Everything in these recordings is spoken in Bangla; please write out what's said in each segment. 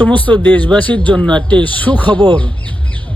সমস্ত দেশবাসীর জন্য একটি সুখবর।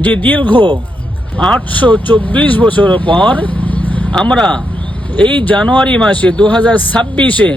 যে দীর্ঘ আটশো চব্বিশ বছর পর আমরা এই জানুয়ারি মাসে দু হাজার ছাব্বিশে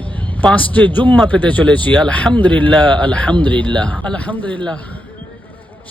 পাঁচটি জুম্মা পেতে চলেছি। আলহামদুলিল্লাহ আলহামদুলিল্লাহ আলহামদুলিল্লাহ।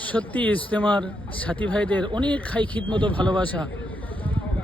সত্যি ইজতেমার সাথী ভাইদের অনেক খাই খিদমত ভালোবাসা।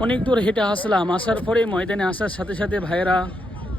অনেক দূর হেঁটে আসলাম, আসার পরে ময়দানে আসার সাথে সাথে ভাইয়েরা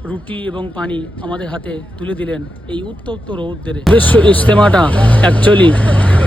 রুটি এবং পানি আমাদের হাতে তুলে দিলেন এই উত্তপ্ত রৌদ্রে বিশ্ব ইজতেমাটা অ্যাকচুয়ালি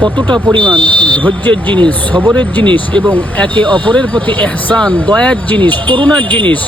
কতটা পরিমাণ ধৈর্যের জিনিস, সবরের জিনিস এবং একে অপরের প্রতি এহসান, দয়ার জিনিস, করুণার জিনিস,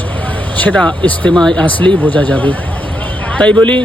সেটা ইজতেমায় আসলেই বোঝা যাবে। তাই বলি,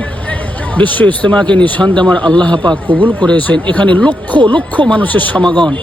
বিশ্ব ইজতেমাকে নিঃসন্দেহে আমার আল্লাহ পাক কবুল করেছেন। এখানে লক্ষ লক্ষ মানুষের সমাগম,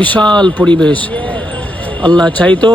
বিশাল পরিবেশ। আল্লাহ চাইতো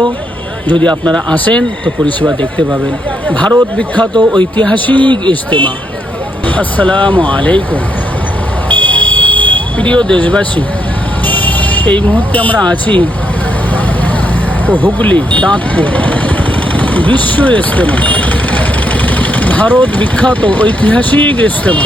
যদি আপনারা আসেন, তো পরিষেবা দেখতে পাবেন। ভারত বিখ্যাত ঐতিহাসিক ইজতেমা। আসসালামু আলাইকুম। প্রিয় দেশবাসী, এই মুহূর্তে আমরা আছি হুগলি, দাঁতপুর, বিশ্ব ইজতেমা। ভারত বিখ্যাত ঐতিহাসিক ইজতেমা।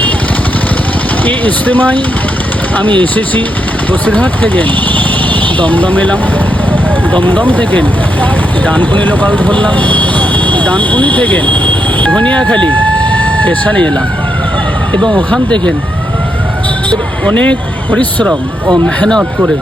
এই ইজতেমায় আমি এসেছি বসিরহাট থেকে দমদম এলাম। দমদম থেকে ডানকুনি লোকাল ধরলাম। ডানকুনি থেকে ধনিয়াখালি স্টেশনে এলাম এবং ওখান থেকে অনেক পরিশ্রম ও মেহনত করে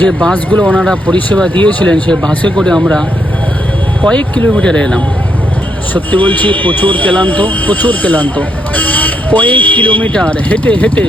যে বাসগুলো ওনারা পরিষেবা দিয়েছিলেন, সেই বাসে করে আমরা কয়েক কিলোমিটার এলাম। সত্যি বলছি, প্রচুর ক্লান্ত প্রচুর ক্লান্ত। কয়েক কিলোমিটার হেঁটে হেঁটে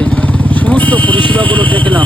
সমস্ত পরিষেবাগুলো দেখলাম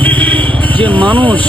যে মানুষ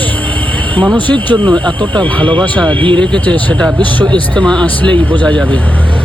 মানুষের জন্য এতটা ভালোবাসা দিয়ে রেখেছে সেটা বিশ্ব ইজতেমা আসলেই বোঝা যাবে।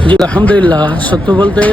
যে আলহামদুলিল্লাহ, সত্য বলতে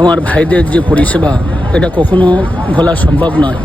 আমার ভাইদের যে পরিষেবা, এটা কখনো ভোলা সম্ভব নয়।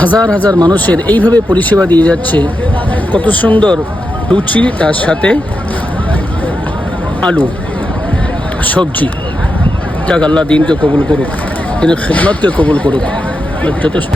হাজার হাজার মানুষের এইভাবে পরিষেবা দিয়ে যাচ্ছে। কত সুন্দর লুচি, তার সাথে আলু, সবজি। যাক, আল্লাহ দিনকে কবুল করুক তিনি খেদমতকে কবুল করুক। যথেষ্ট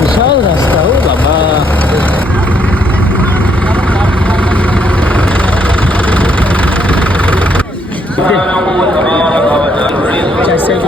বিশাল রাস্তা ও বাবা চার সাইড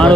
আর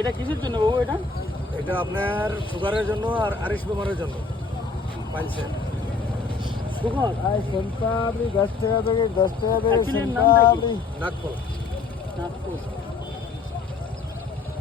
এটা কিসের জন্য বাবু এটা? এটা আপনার সুগারের জন্য আর আরিশ বেমারের জন্য। পাইলসের সুগার? আপনি দশ টাকা থেকে দশ থেকে নাগপুর।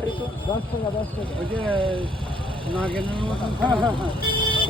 এই তো। দশ টাকা দশ টাকা। ওই যে নাগেনের মতন।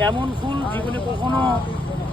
এমন ফুল জীবনে কখনো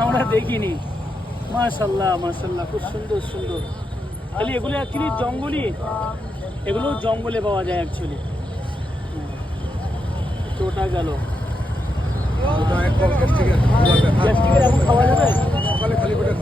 আমরা দেখিনি। মাশাল্লাহ মাশাল্লাহ খুব সুন্দর সুন্দর। তাহলে এগুলো অ্যাকচুয়ালি জঙ্গলি এগুলো জঙ্গলে পাওয়া যায় অ্যাকচুয়ালি ওটা গেল। ওটা যাবে সকালে খালি পেটে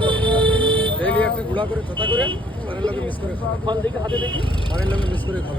ডেইলি একটা গুঁড়া করে ছটা করে পানির লগে মিক্স করে খাবেন ফল দেখে হাতে দেখি। পানির লগে মিক্স করে ফল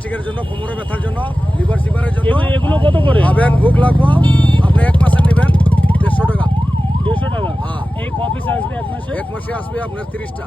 গ্যাস্ট্রিকের জন্য কোমরে ব্যথার জন্য লিভার সিভারের জন্য এগুলো এগুলো কত করে? খাবেন ভুক লাগবো। আপনি এক মাসের নেবেন দেড়শো টাকা। দেড়শো টাকা? হ্যাঁ। এই কপিস আসবে এক মাসে? এক মাসে আসবে আপনার তিরিশটা।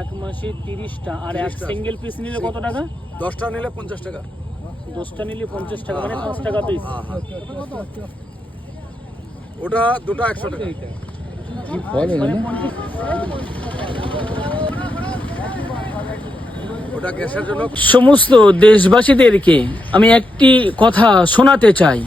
এক মাসে তিরিশটা। আর এক সিঙ্গেল পিস নিলে কত টাকা? দশটা নিলে পঞ্চাশ টাকা। দশটা নিলে পঞ্চাশ টাকা মানে পাঁচ টাকা পিস হ্যাঁ হ্যাঁ। ওটা দুটো একশো টাকা। জন্য সমস্ত দেশবাসীদেরকে আমি একটি কথা শোনাতে চাই,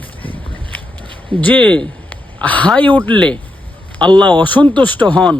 যে হাই উঠলে আল্লাহ অসন্তুষ্ট হন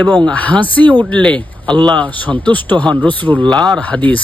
এবং হাসি উঠলে আল্লাহ সন্তুষ্ট হন রসুল্লাহর হাদিস।